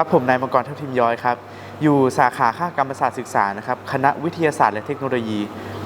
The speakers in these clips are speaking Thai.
ครับผมนายมังกรทัพทิมย้อยครับ อยู่สาขาข้ากรรมศาสตร์ศึกษานะครับ คณะวิทยาศาสตร์และเทคโนโลยี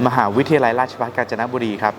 มหาวิทยาลัยราชภัฏกาญจนบุรีครับ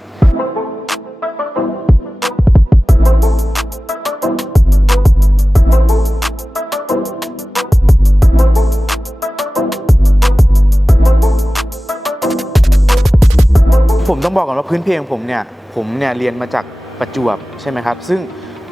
ผมต้องบอกก่อนว่าพื้นเพของผมเนี่ยผมเนี่ยเรียนมาจากประจวบใช่ไหมครับ ซึ่ง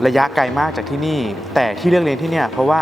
ระยะไกลมากจากที่นี่ แต่ที่เลือกเรียนที่เนี่ยเพราะว่า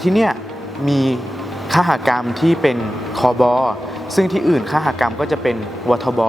ที่เนี่ยมีข้าหกรรมที่เป็นคอบอซึ่งที่อื่นข้าหกรรมก็จะเป็นวทบ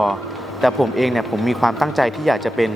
แต่ผมเองเนี่ยผมมีความตั้งใจที่อยากจะเป็น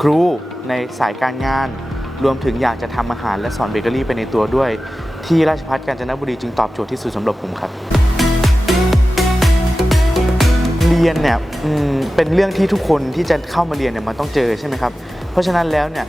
ครูในสายการงาน รวมถึงอยากจะทำอาหารและสอนเบเกอรี่ไปในตัวด้วย ที่ราชภัฏกาญจนบุรีจึงตอบโจทย์ที่สุดสำหรับผมครับ เรียนเนี่ยเป็นเรื่องที่ทุกคนที่จะเข้ามาเรียนเนี่ยมันต้องเจอใช่ไหมครับ เพราะฉะนั้นแล้วเนี่ย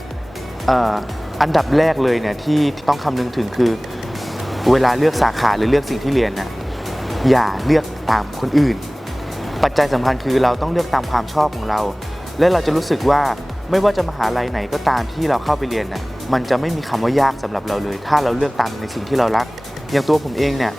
อันดับแรกเลยเนี่ยที่ต้องคำนึงถึงคือ เวลาเลือกสาขาหรือเลือกสิ่งที่เรียนน่ะอย่าเลือกตามคนอื่น ปัจจัยสำคัญคือเราต้องเลือกตามความชอบของเรา และเราจะรู้สึกว่าไม่ว่าจะมหาลัยไหนก็ตามที่เราเข้าไปเรียนน่ะมันจะไม่มีคำว่ายากสำหรับเราเลย ถ้าเราเลือกตามในสิ่งที่เรารัก อย่างตัวผมเองเนี่ย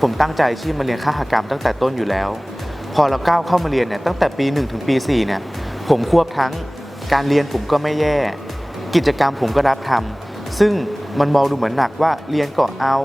ผมตั้งใจที่มาเรียนข้าหกรรมตั้งแต่ต้นอยู่แล้ว พอเราก้าวเข้ามาเรียนเนี่ยตั้งแต่ปี 1 ถึงปี4เนี่ยผมควบทั้งการเรียนผมก็ไม่แย่ กิจกรรมผมก็รับทำซึ่งมันมองดูเหมือนหนักว่าเรียนก็เอา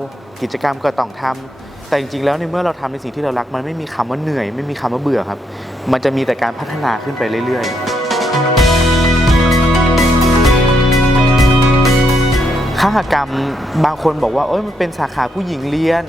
กิจกรรมก็ต้องทำแต่จริงๆแล้วในเมื่อเราทำในสิ่งที่เรารัก มันไม่มีคำว่าเหนื่อย ไม่มีคำว่าเบื่อครับ มันจะมีแต่การพัฒนาขึ้นไปเรื่อย ๆข้าหกรรมบางคนบอกว่าเอ้ยมันเป็นสาขาผู้หญิงเรียน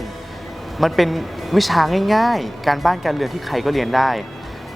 มันเป็นวิชาง่าย ๆ การบ้านการเรือนที่ใครก็เรียนได้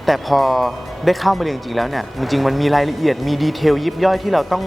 แต่พอได้เข้ามาเรียนจริงๆแล้วเนี่ยจริงๆมันมีรายละเอียดมีดีเทลยิบย่อยที่เราต้อง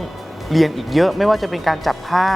เรียนอีกเยอะไม่ว่าจะเป็นการจับผ้า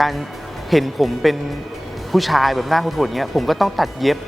การเห็นผมเป็นผู้ชายแบบหน้าโหดๆเงี้ยผมก็ต้องตัดเย็บ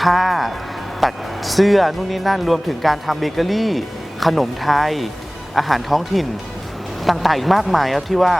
ผ้า ตัดเสื้อนู่นนี่นั่นรวมถึงการทำเบเกอรี่ ขนมไทย อาหารท้องถิ่นต่างๆอีกมากมายครับที่ว่า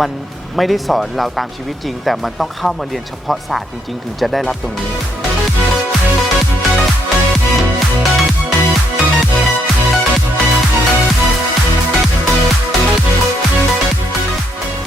มันไม่ได้สอนเราตามชีวิตจริง แต่มันต้องเข้ามาเรียนเฉพาะศาสตร์จริง ๆ ถึงจะได้รับตรงนี้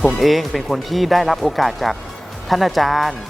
ผมเองเป็นคนที่ได้รับโอกาสจากท่านอาจารย์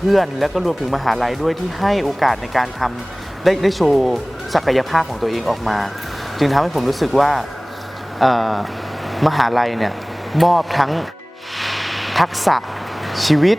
เพื่อนๆ แล้วก็รวมถึงมหาลัยด้วยที่ให้โอกาสในการทำได้ได้โชว์ศักยภาพของตัวเองออกมา จึงทำให้ผมรู้สึกว่ามหาลัยเนี่ยมอบทั้งทักษะชีวิต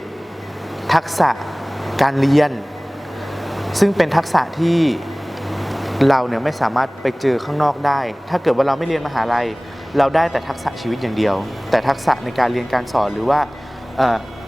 ทักษะการเรียน ซึ่งเป็นทักษะที่เราเนี่ยไม่สามารถไปเจอข้างนอกได้ ถ้าเกิดว่าเราไม่เรียนมหาลัย เราได้แต่ทักษะชีวิตอย่างเดียว แต่ทักษะในการเรียนการสอนหรือว่า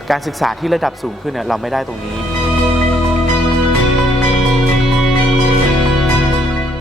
การศึกษาที่ระดับสูงขึ้นเนี่ยเราไม่ได้ตรงนี้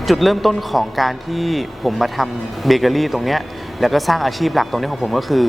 จุดเริ่มต้นของการที่ผมมาทำเบเกอรี่ตรงเนี้ยแล้วก็สร้างอาชีพหลักตรงนี้ของผมก็คือ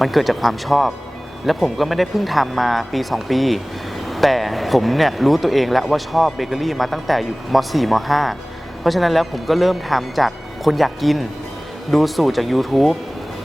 มันเกิดจากความชอบ และผมก็ไม่ได้เพิ่งทำมาปี 2 ปี แต่ผมเนี่ยรู้ตัวเองแล้วว่าชอบเบเกอรี่มาตั้งแต่อยู่ม .4 ม .5 เพราะฉะนั้นแล้วผมก็เริ่มทำจากคนอยากกิน ดูสูตรจาก YouTube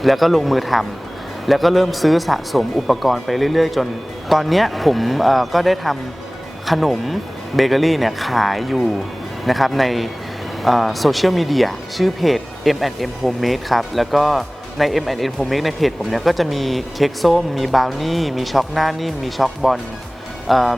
แล้วก็ลงมือทำแล้วก็เริ่มซื้อสะสมอุปกรณ์ไปเรื่อย ๆ จน ตอนนี้ผมก็ได้ทำขนมเบเกอรี่เนี่ยขายอยู่นะครับในโซเชียลมีเดียชื่อเพจ M&M Homemade ครับ แล้วก็ใน M&M Homemade ในเพจผมเนี่ยก็จะมีเค้กส้ม มีบราวนี่ มีช็อกหน้านิ่ม มีช็อกบอล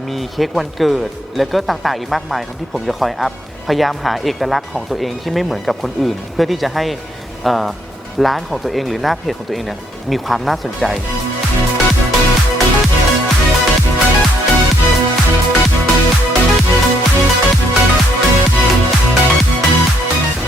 มีเค้กวันเกิด แล้วก็ต่างๆอีกมากมายครับที่ผมจะคอยอัพ พยายามหาเอกลักษณ์ของตัวเองที่ไม่เหมือนกับคนอื่น เพื่อที่จะให้ ร้านของตัวเองหรือหน้าเพจของตัวเองเนี่ยมีความน่าสนใจ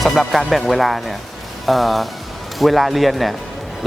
สำหรับการแบ่งเวลาเนี่ยเเวลาเรียนเนี่ย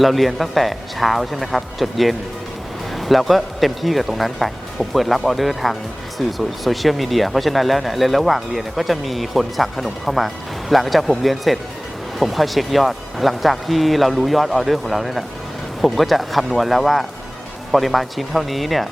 เราเรียนตั้งแต่เช้าใช่ไหมครับจดเย็น เราก็เต็มที่กับตรงนั้นไป ผมเปิดรับออเดอร์ทางสื่อโซเชียลมีเดียเพราะฉะนั้นแล้วเนี่ยในระหว่างเรียนเนี่ยก็จะมีคนสั่งขนมเข้ามา หลังจากผมเรียนเสร็จ ผมค่อยเช็คยอด หลังจากที่เรารู้ยอดออเดอร์ของเราเนี่ยนะผมก็จะคำนวณแล้วว่าปริมาณชิ้นเท่านี้เนี่ย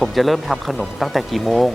ผมจะเริ่มทำขนมตั้งแต่กี่โมง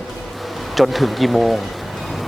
จนถึงกี่โมง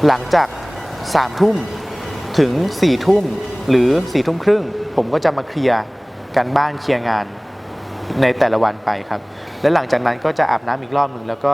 หลังจาก3ามทุ่มถึง4ี่ทุ่มหรือ4ี่ทุ่มครึ่ง ผมก็จะมาเคลียร์การบ้านเคลียร์งานในแต่ละวันไปครับ และหลังจากนั้นก็จะอาบน้ำอีกรอบหนึ่งแล้วก็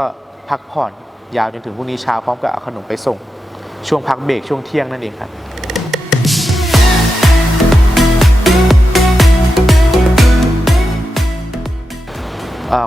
พักผ่อนยาวจนถึงพรุ่งนี้เช้าพร้อมกับเอาขนมไปส่ง ช่วงพักเบรกช่วงเที่ยงนั่นเองครับ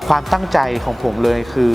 ความตั้งใจของผมเลยคือ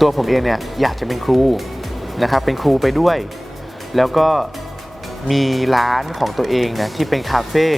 ตัวผมเองเนี่ยอยากจะเป็นครูนะครับเป็นครูไปด้วย แล้วก็มีร้านของตัวเองนี่ยที่เป็นคาเฟ่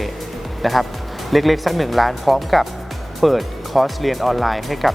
นะครับเล็กๆ สักหนึ่งร้านพร้อมกับเปิดคอร์สเรียนออนไลน์ให้กับ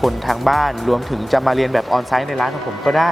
คนทางบ้านรวมถึงจะมาเรียนแบบออนไซต์ในร้านของผมก็ได้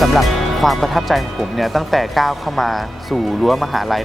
สำหรับ ความประทับใจของผมเนี่ยตั้งแต่ก้าวเข้ามาสู่รั้วมหาลัย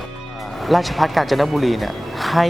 ราชพัฒกาญจนบุรีเนี่ยให้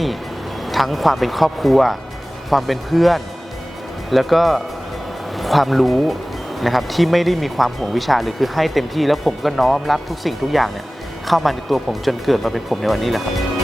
ทั้งความเป็นครอบครัว ความเป็นเพื่อน แล้วก็ความรู้นะครับที่ไม่ได้มีความห่วงวิชาเลยคือให้เต็มที่แล้วผมก็น้อมรับทุกสิ่งทุกอย่างเนี่ยเข้ามาในตัวผมจนเกิดมาเป็นผมในวันนี้แหละครับ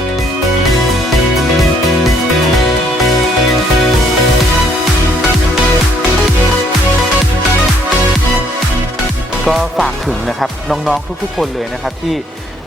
ก็ฝากถึงนะครับน้องๆทุกๆ คนเลยนะครับที่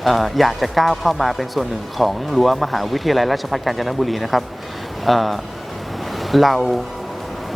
ออยากจะก้าวเข้ามาเป็นส่วนหนึ่งของรั้วมหาวิทยาลัยราชภัฏกาญจนบุรีนะครับเเรา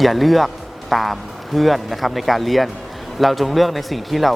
อย่าเลือกตามเพื่อนนะครับในการเรียน เราจงเลือกในสิ่งที่เรา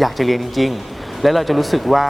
อยากจะเรียนจริง ๆ และเราจะรู้สึกว่า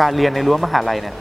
การเรียนในรั้วมหาลัยเนี่ย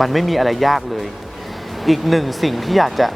มันไม่มีอะไรยากเลย อีกหนึ่งสิ่งที่อยากจะ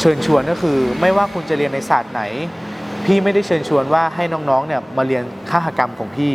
เชิญชวนก็คือ ไม่ว่าคุณจะเรียนในศาสตร์ไหน พี่ไม่ได้เชิญชวนว่าให้น้องๆเนี่ยมาเรียนข้าหกรรมของพี่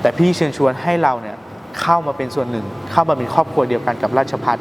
แต่พี่เชิญชวนให้เราเนี่ยเข้ามาเป็นส่วนหนึ่ง เข้ามาเป็นครอบครัวเดียวกันกับราชพัฒ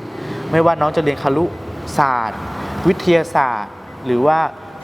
ไม่ว่าน้องจะเรียนครุศาสตร์ วิทยาศาสตร์ หรือว่า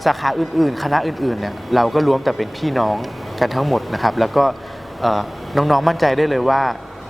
สาขาอื่นๆ คณะอื่นๆเนี่ยเราก็รวมแต่เป็นพี่น้องกันทั้งหมดนะครับ แล้วก็น้องๆมั่นใจได้เลยว่า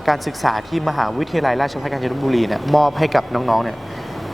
การศึกษาที่มหาวิทยาลัยราชภัฏกาญจนบุรีเนี่ยมอบให้กับน้องๆเนี่ย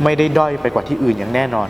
ไม่ได้ด้อยไปกว่าที่อื่นอย่างแน่นอน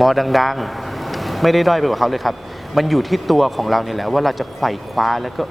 มอดัง ๆ ไม่ได้ด้อยไปกว่าเขาเลยครับ มันอยู่ที่ตัวของเราเนี่ยแหละว่าเราจะไขว่คว้าแล้วก็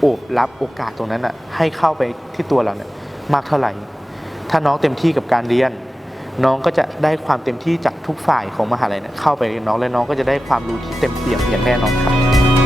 โอบรับโอกาสตรงนั้นอะให้เข้าไปที่ตัวเราเนี่ยมากเท่าไหร่ ถ้าน้องเต็มที่กับการเรียน น้องก็จะได้ความเต็มที่จากทุกฝ่ายของมหาลัยเนี่ยเข้าไปเรียนน้องและน้องก็จะได้ความรู้ที่เต็มเปี่ยมอย่างแน่นอนครับ